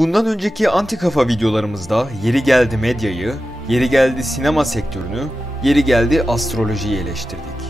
Bundan önceki anti kafa videolarımızda yeri geldi medyayı, yeri geldi sinema sektörünü, yeri geldi astrolojiyi eleştirdik.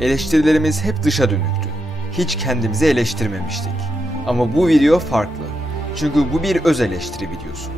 Eleştirilerimiz hep dışa dönüktü. Hiç kendimizi eleştirmemiştik. Ama bu video farklı. Çünkü bu bir öz eleştiri videosu.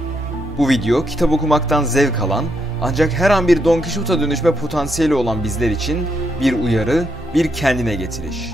Bu video kitap okumaktan zevk alan ancak her an bir Don Quixote'a dönüşme potansiyeli olan bizler için bir uyarı, bir kendine getiriş.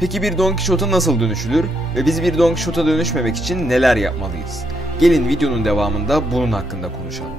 Peki bir Don Quixote'a nasıl dönüşülür ve biz bir Don Quixote'a dönüşmemek için neler yapmalıyız? Gelin videonun devamında bunun hakkında konuşalım.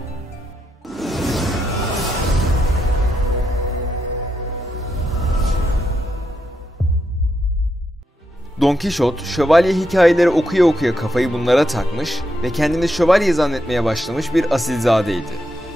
Don Quixote, şövalye hikayeleri okuya okuya kafayı bunlara takmış ve kendini şövalye zannetmeye başlamış bir asilzadeydi.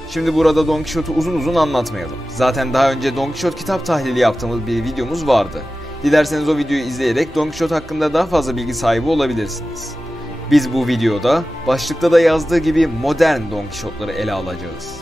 Şimdi burada Don Quixote'u uzun uzun anlatmayalım. Zaten daha önce Don Quixote kitap tahlili yaptığımız bir videomuz vardı. Dilerseniz o videoyu izleyerek Don Quixote hakkında daha fazla bilgi sahibi olabilirsiniz. Biz bu videoda başlıkta da yazdığı gibi modern Don Quixote'ları ele alacağız.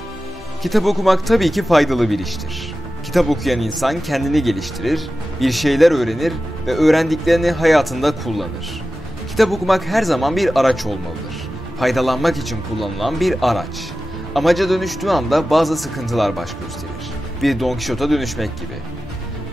Kitap okumak tabii ki faydalı bir iştir. Kitap okuyan insan kendini geliştirir, bir şeyler öğrenir ve öğrendiklerini hayatında kullanır. Kitap okumak her zaman bir araç olmalıdır. Faydalanmak için kullanılan bir araç. Amaca dönüştüğü anda bazı sıkıntılar baş gösterir. Bir Don Quixote'a dönüşmek gibi.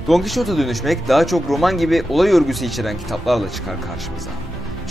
Don Quixote'a dönüşmek daha çok roman gibi olay örgüsü içeren kitaplarla çıkar karşımıza.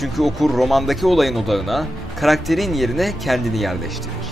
Çünkü okur romandaki olayın odağına, karakterin yerine kendini yerleştirir.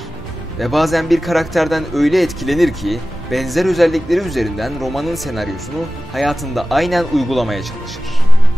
Ve bazen bir karakterden öyle etkilenir ki benzer özellikleri üzerinden romanın senaryosunu hayatında aynen uygulamaya çalışır.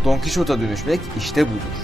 Don Quixote'a dönüşmek işte budur.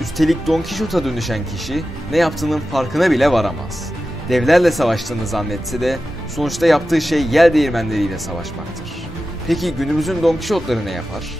Üstelik Don Quixote'a dönüşen kişi ne yaptığının farkına bile varamaz. Devlerle savaştığını zannetse de sonuçta yaptığı şey yel değirmenleriyle savaşmaktır. Peki günümüzün Don Quixote'ları ne yapar?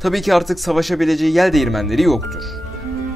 Tabii ki artık savaşabileceği yel değirmenleri yoktur.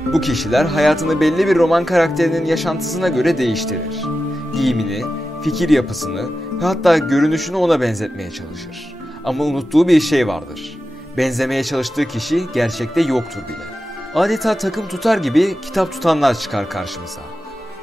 Bu kişiler hayatını belli bir roman karakterinin yaşantısına göre değiştirir. Giyimini, fikir yapısını ve hatta görünüşünü ona benzetmeye çalışır. Ama unuttuğu bir şey vardır. Benzemeye çalıştığı kişi gerçekte yoktur bile. Adeta takım tutar gibi kitap tutanlar çıkar karşımıza.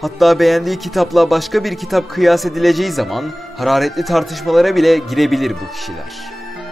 Hatta beğendiği kitapla başka bir kitap kıyas edileceği zaman hararetli tartışmalara bile girebilir bu kişiler.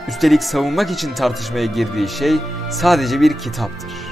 Üstelik savunmak için tartışmaya girdiği şey sadece bir kitaptır.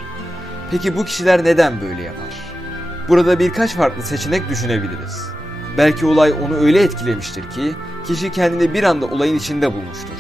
Peki bu kişiler neden böyle yapar? Burada birkaç farklı seçenek düşünebiliriz. Belki olay onu öyle etkilemiştir ki kişi kendini bir anda olayın içinde bulmuştur.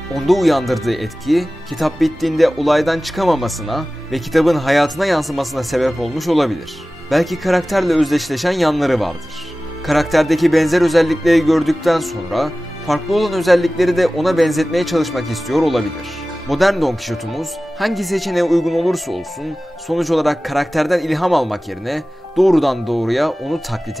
Onda uyandırdığı etki kitap bittiğinde olaydan çıkamamasına ve kitabın hayatına yansımasına sebep olmuş olabilir. Belki karakterle özdeşleşen yanları vardır. Karakterdeki benzer özellikleri gördükten sonra farklı olan özellikleri de ona benzetmeye çalışmak istiyor olabilir. Modern Don Quixote'umuz hangi seçeneğe uygun olursa olsun sonuç olarak karakterden ilham almak yerine doğrudan doğruya onu taklit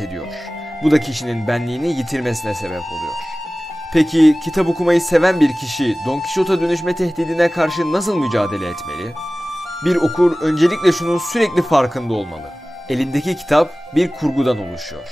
ediyor. Bu da kişinin benliğini yitirmesine sebep oluyor. Peki kitap okumayı seven bir kişi Don Quixote'a dönüşme tehdidine karşı nasıl mücadele etmeli? Bir okur öncelikle şunun sürekli farkında olmalı. Elindeki kitap bir kurgudan oluşuyor.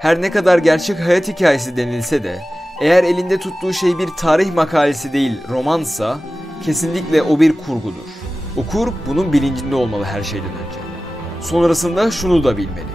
Her ne kadar gerçek hayat hikayesi denilse de eğer elinde tuttuğu şey bir tarih makalesi değil romansa kesinlikle o bir kurgudur. Okur bunun bilincinde olmalı her şeyden önce. Sonrasında şunu da bilmeli.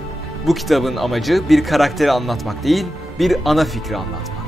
Bu kitabın amacı bir karakteri anlatmak değil, bir ana fikri anlatmak.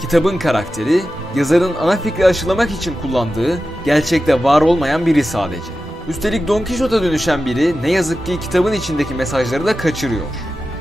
Kitabın karakteri, yazarın ana fikri aşılamak için kullandığı, gerçekte var olmayan biri sadece. Üstelik Don Quixote'a dönüşen biri ne yazık ki kitabın içindeki mesajları da kaçırıyor.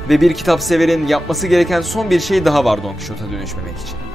Ve bir kitap severin yapması gereken son bir şey daha var Don Quixote'a dönüşmemek için.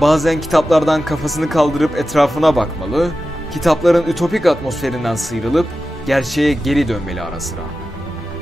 Bazen kitaplardan kafasını kaldırıp etrafına bakmalı, kitapların ütopik atmosferinden sıyrılıp gerçeğe geri dönmeli ara sıra.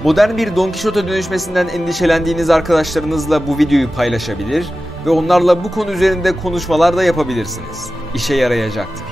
Modern bir Don Quixote'a dönüşmesinden endişelendiğiniz arkadaşlarınızla bu videoyu paylaşabilir ve onlarla bu konu üzerinde konuşmalar da yapabilirsiniz. İşe yarayacaktır.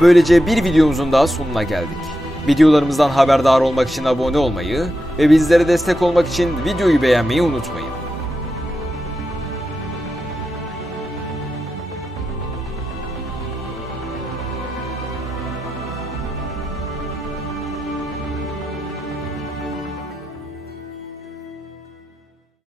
Böylece bir videomuzun daha sonuna geldik. Videolarımızdan haberdar olmak için abone olmayı ve bizlere destek olmak için videoyu beğenmeyi unutmayın.